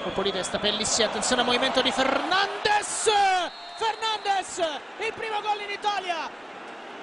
colpo di testa Pellissi attenzione al movimento di Fernandez Fernandez il primo gol in Italia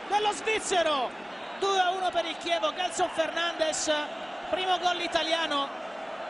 dello svizzero. 2-1 per il Chievo Gelson Fernandez primo gol italiano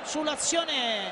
sull'azione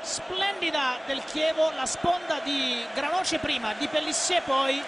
splendida del Chievo la sponda di Granoce prima di Pellissier poi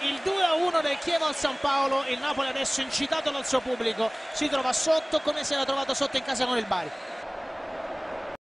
il 2-1 del Chievo al San Paolo il Napoli adesso incitato dal suo pubblico si trova sotto come si era trovato sotto in casa con il Bari.